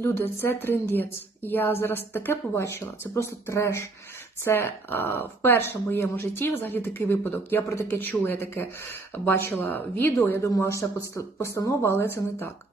Люди, це трендець. Я зараз таке побачила, це просто треш. Це а, вперше в моєму житті взагалі такий випадок. Я про таке чула, я таке бачила відео. Я думала, що це постанова, але це не так.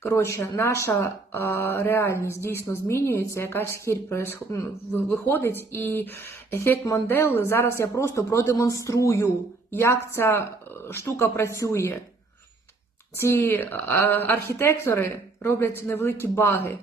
Коротше, наша а, реальність дійсно змінюється, якась хірь виходить, і ефект Мандели зараз я просто продемонструю, як ця е, штука працює. Ці архітектори роблять невеликі баги.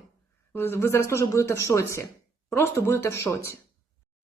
Ви, зараз теж будете в шоці. Просто будете в шоці.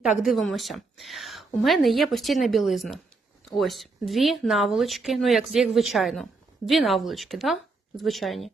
Так, дивимося. У мене є постільна білизна. Ось, дві наволочки, ну, як, як звичайно. Дві наволочки, да? Звичайні.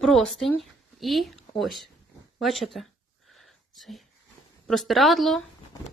Простень і ось. Бачите? Цей. Простирадло,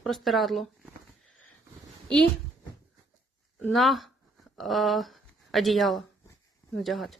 простирадло. І на е, одіяло надягати.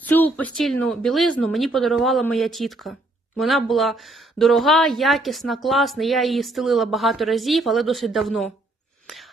Цю постільну білизну мені подарувала моя тітка. Вона була дорога, якісна, класна. Я її стелила багато разів, але досить давно.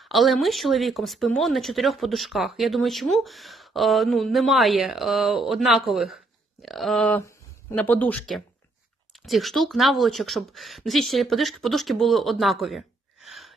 Але ми з чоловіком спимо на чотирьох подушках. Я думаю, чому е, ну, немає е, однакових е, на подушки цих штук, наволочок, щоб на всі чотири подушки, подушки були однакові.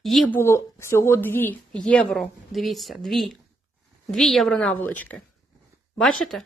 Їх було всього 2 євро. Дивіться, 2. 2 євро наволочки. Бачите?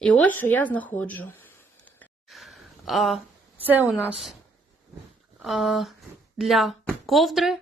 І ось що я знаходжу. А, це у нас а, для ковдри.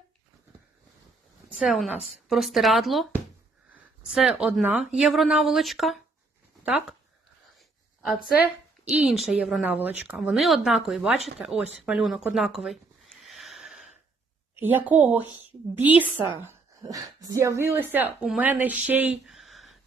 Це у нас простирадло. Це одна євронаволочка. Так? А це і інша євронаволочка. Вони однакові, бачите? Ось малюнок однаковий. Якого біса з'явилося у мене ще й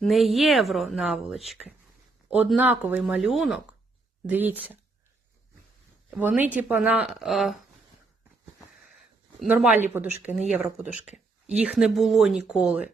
не євронаволочки. Однаковий малюнок. Дивіться. Вони, типа, на е, нормальні подушки, не європодушки. Їх не було ніколи.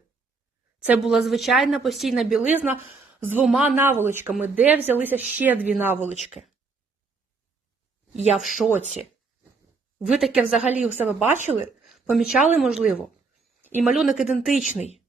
Це була звичайна постійна білизна з двома наволочками. Де взялися ще дві наволочки? Я в шоці. Ви таке взагалі у себе бачили? Помічали, можливо? І малюнок ідентичний.